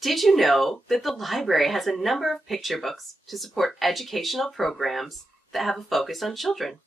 Did you know that the library has a number of picture books to support educational programs that have a focus on children?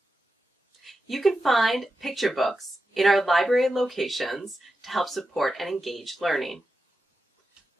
You can find picture books in our library locations to help support and engage learning.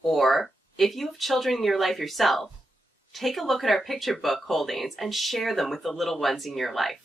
Or, if you have children in your life yourself, take a look at our picture book holdings and share them with the little ones in your life.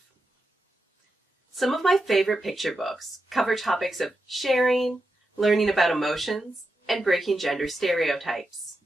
Some of my favorite picture books cover topics of sharing, learning about emotions, and breaking gender stereotypes.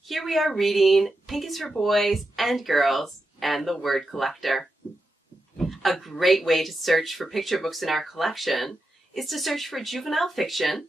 Here we are reading Pink is for Boys and Girls and The Word Collector. A great way to search for picture books in our collection is to search for juvenile fiction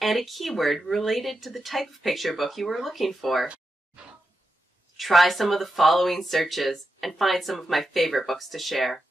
and a keyword related to the type of picture book you are looking for. Try some of the following searches and find some of my favorite books to share.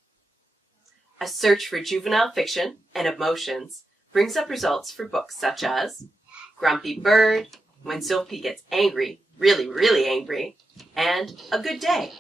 A search for juvenile fiction and emotions brings up results for books such as Grumpy Bird, When Sophie Gets Angry, Really, Really Angry, and A Good Day.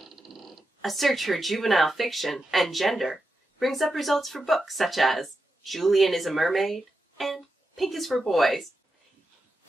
A search for juvenile fiction and gender brings up results for books such as Julian is a Mermaid and Pink is for Boys.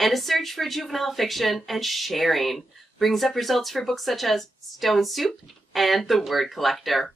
And a search for juvenile fiction and sharing brings up results for books such as Stone Soup and The Word Collector.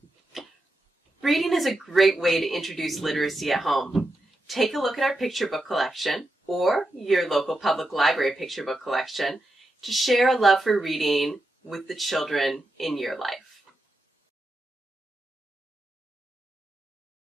Reading is a great way to introduce literacy at home. Take a look at our picture book collection or your local public library picture book collection to share a love for reading with the children in your life.